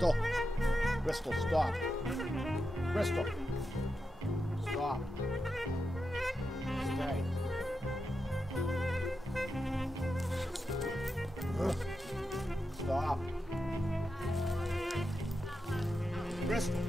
Bristol. Bristol, stop. Bristol. Stop. Stay. Stop. Bristol.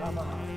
Come on.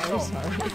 Sorry, sorry.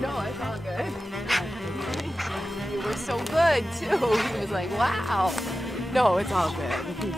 No, it's all good. You were so good too. He was like, wow. No, it's all good. He's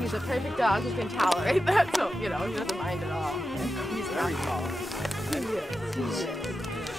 he's a perfect dog who can tolerate that, so you know he doesn't mind at all. He's very is. He is.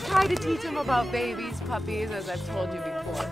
Try to teach him about babies, puppies, as I've told you before.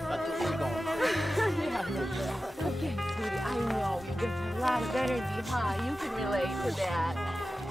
Lot of energy, huh? You can relate to that.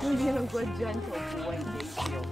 You're being a good, gentle boy. Thank you.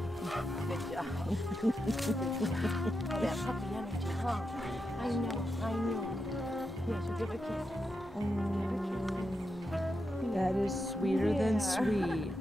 Good job. All that puppy energy, huh? I know, I know. Yes, you give a kiss. That is sweeter than sweet.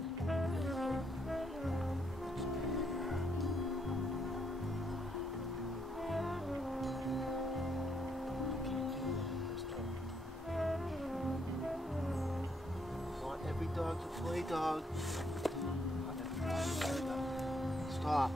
Stop.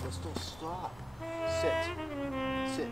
Bristol, stop. Sit. Sit.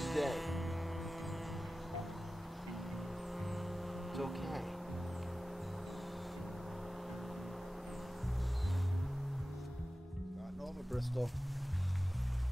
Stay. It's okay. Starting over, Bristol.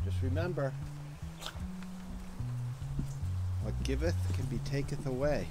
Just remember, what giveth can be taketh away.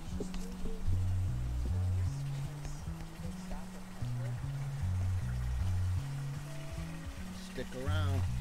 Stick around.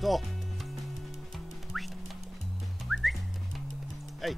Bristol. Hey.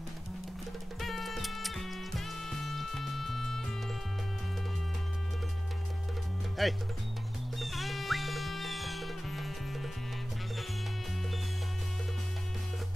Hey.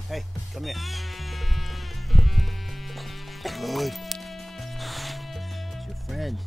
Hey, come here. Good. It's your friend.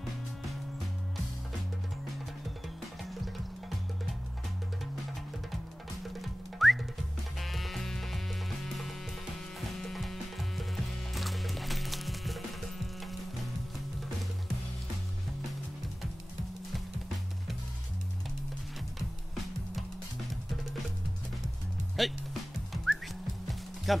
Come.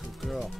Good girl.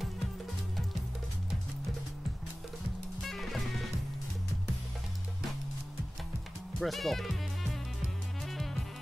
Bristol.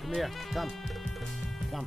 Come here. Come. Come.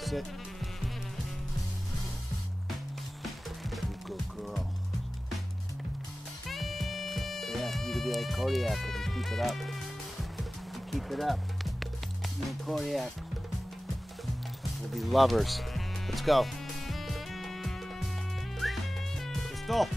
Sit. You'll be like Kodiak if you keep it up. You keep it up. You and Kodiak will be lovers. Let's go. Bristol.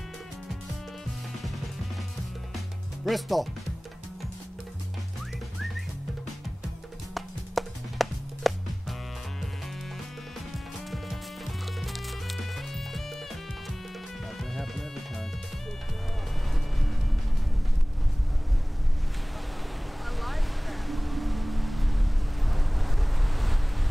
Bristol.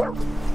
Música